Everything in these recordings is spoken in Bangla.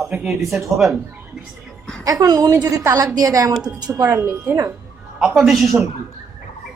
আপনি কি ডিসাইড হবেন? এখন উনি যদি তালাক দিয়ে দেয় আমার তো কিছু করার নেই তাই না? আপনার ডিসিশন কি?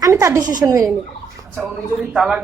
আমি তার ডিসিশন মেনে নিই আচ্ছা উনি যদি তালাক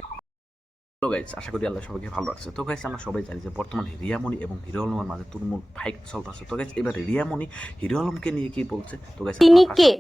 তো গাইজ আশা করি আল্লাহ সবাইকে ভালো রাখছে। তো গাইজ আমরা সবাই জানি যে বর্তমানে রিয়ামণি এবং হিরো আলমের মাঝে তুলমুল ফাইট চলতেছে। তো গাইজ এবার রিয়ামণি হিরো আলমকে নিয়ে কি বলছে? তো গাইজ তিনি কে?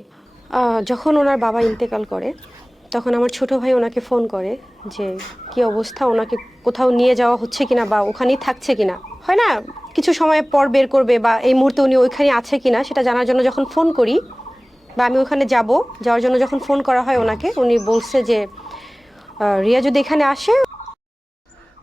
যখন ওনার বাবা ইন্তেকাল করে তখন আমার ছোট ভাই ওনাকে ফোন করে যে কি অবস্থা? ওনাকে কোথাও নিয়ে যাওয়া হচ্ছে কিনা বা ওখানেই থাকছে কিনা? হয় না? কিছু সময় পর বের করবে বা এই মুহূর্তে উনি ওইখানে আছে কিনা সেটা জানার জন্য যখন ফোন করি বা আমি ওখানে যাব, যাওয়ার জন্য যখন ফোন করা হয় ওনাকে, উনি বলছে যে রিয়া যদি এখানে আসে।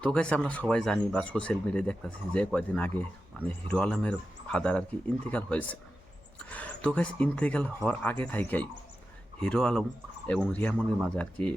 তো গাইজ আমরা সবাই জানি বা সোশ্যাল মিডিয়ায় দেখতেছি যে কয়েকদিন আগে মানে হিরো আলমের ফাদার আর কি ইন্তেকাল হয়েছে। তো গাইজ ইন্তেকাল হওয়ার আগে থাকেই হিরো আলম এবং রিয়ামণির মাঝে আর কি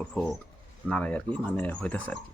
অল্প নাড়াই আর কি মানে হইতেছে আর কি।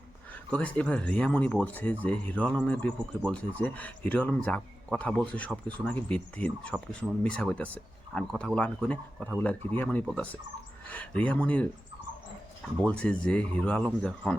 তো গাইজ এবার রিয়ামণি বলছে যে, হিরো আলমের বিপক্ষে বলছে যে, হিরো আলম যা কথা বলছে সব কিছু নাকি ভিত্তিহীন সব কিছু মিশা হইতেছে। আমি কথাগুলো, আমি কই কথাগুলো আর কি রিয়ামণি বলতেছে। রিয়ামণির বলছে যে, হিরো আলম যখন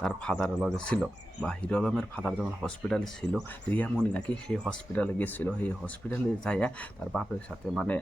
তার ফাদারের লগে ছিল বা হিরো আলমের ফাদার যখন হসপিটালে ছিল, রিয়ামণি নাকি সেই হসপিটালে গেছিল। সেই হসপিটালে যাইয়া তার বাপের সাথে মানে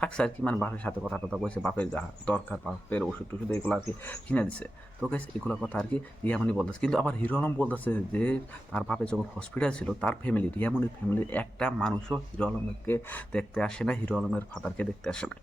থাকছে আর কি মানে বাপের সাথে কথা টথা কইছে, বাপের যা দরকার, বাপের ওষুধ টুষুধ এগুলো আর কি কিনে দিছে। তো কেছে এগুলো কথা আর কি রিয়ামণি বলতেছে। কিন্তু আবার হিরো আলম বলতেছে যে, তার বাপে যখন হসপিটাল ছিল, তার ফ্যামিলি রিয়ামণির ফ্যামিলির একটা মানুষও হিরো আলমকে দেখতে আসে না, হিরো আলমের ফাদারকে দেখতে আসে না।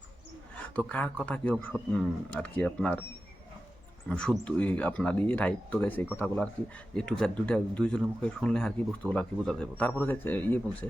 তো কার কথা কীরকম আর কি আপনার শুদ্ধ আপনার আপনারই রাইট তো গেছে এই কথাগুলো আর কি একটু যা দুইটা, দুইজনের মুখে শুনলে আর কি বস্তুগুলো আর কি বোঝা যাবে। তারপরে ইয়ে বলছে,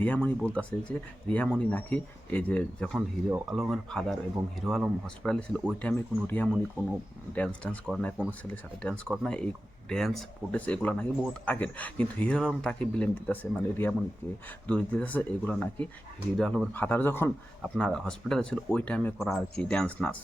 রিয়ামণি বলতেছে যে, রিয়ামণি নাকি এই যে যখন হিরো আলমের ফাদার এবং হিরো আলম হসপিটালে ছিল, ওই টাইমে কোনো রিয়ামণি কোনো ড্যান্স ট্যান্স করে না কোনো ছেলের সাথে ড্যান্স করে না এই ড্যান্স ফুটেজ এগুলো নাকি বহুত আগের। কিন্তু হিরো আলম তাকে বিলেম দিতেছে মানে রিয়ামণিকে দোষ দিতেছে, এগুলো নাকি হিরো আলমের ফাদার যখন আপনার হসপিটালে ছিল, ওই টাইমে করা আর কি ড্যান্স নাচ।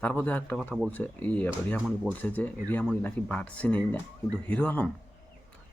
তারপর দিয়ে একটা কথা বলছে, এই রিয়ামণি বলছে যে, রিয়ামণি নাকি বার চিনেই না, কিন্তু হিরো আলম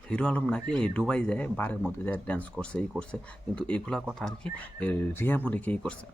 হিরো আলম নাকি এই ডুবাই যায়, বারের মধ্যে যায় ড্যান্স করছে, এই করছে, কিন্তু এগুলা কথা আর কি রিয়ামণিকে এই করছে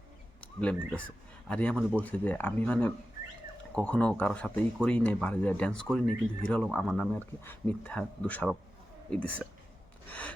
ব্লেম দিতেছে। আর রিয়ামণি বলছে যে, আমি মানে কখনো কারোর সাথে ই করিই নেই, বারে যায় ড্যান্স করিনি কিন্তু হিরো আলম আমার নামে আর কি মিথ্যা দোষারোপ এই দিচ্ছে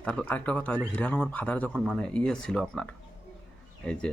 তারপর আরেকটা কথা হলো, হিরো আলমের ফাদার যখন মানে ইয়ে ছিল আপনার, এই যে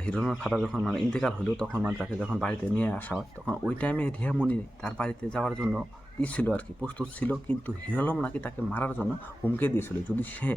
হিরোনের খাতা যখন মানে ইন্তেকাল হলো তখন মানে তাকে যখন বাড়িতে নিয়ে আসা হয় তখন ওই টাইমে রিয়ামণি তার বাড়িতে যাওয়ার জন্য ই ছিল আর কি প্রস্তুত ছিল কিন্তু হিরোলম নাকি তাকে মারার জন্য হুমকে দিয়েছিল। যদি সে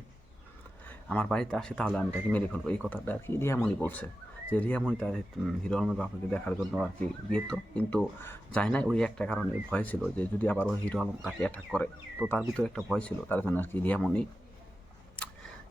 আমার বাড়িতে আসে তাহলে আমি তাকে মেরে ফেলব। এই কথাটা আর কি রিয়ামণি বলছে যে রিয়ামণি তার উম, হিরো আলমের বাবাকে দেখার জন্য আর কি গিয়েতো কিন্তু যায় না ওই একটা কারণে ভয় ছিল যে যদি আবার ওই হিরো আলম তাকে অ্যাটাক করে তো তার ভিতরে একটা ভয় ছিল। তার জন্য আর কি রিয়ামণি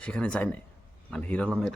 সেখানে যায় নাই। মানে হিরো আলমের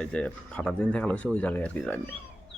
এই যে ফাটার দিন দেখা হয়েছে ওই জায়গায় আর কি যায়নি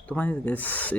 তো মানে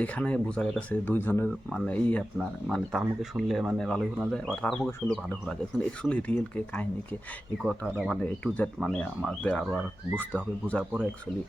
এখানে বোঝা যাচ্ছে দুইজনের মানে এই আপনার মানে তার মুখে শুনলে মানে ভালোই শোনা যায় বা তার মুখে শুনলে ভালো শোনা যায়। কিন্তু অ্যাকচুয়ালি রিয়েলকে কাহিনীকে এই কথাটা মানে একটু জেড মানে আমাদের আরও আর বুঝতে হবে, বোঝার পরে অ্যাকচুয়ালি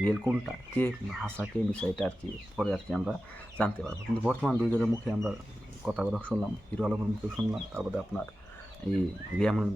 রিয়েল কোনটা, কে হাসা কে মিশা এটা আর কি পরে আর কি আমরা জানতে পারব। কিন্তু বর্তমান দুইজনের মুখে আমরা কথাগুলো শুনলাম, হিরো আলমের মুখে শুনলাম, তারপরে আপনার এই রিয়ামের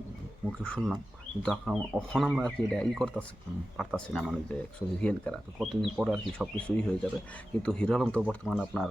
মুখে শুনলাম, কিন্তু এখন এখন আমরা আর কি এটা ই করতেছি পারতাছি না মানে যে অ্যাকচুয়ালি রিয়েল কারা তো কতদিন পরে আর কি সব কিছুই হয়ে যাবে। কিন্তু হিরো আলম তো বর্তমানে আপনার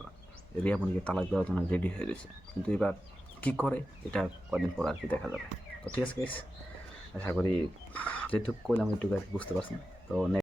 রিয়ামণিকে তালাক দেওয়ার জন্য রেডি হয়ে গেছে কিন্তু এবার কী করে, এটা কদিন পর আর কি দেখা যাবে। তো ঠিক আছে আশা করি যেটুকু কইলাম এটুকু আর কি বুঝতে পারছেন। তো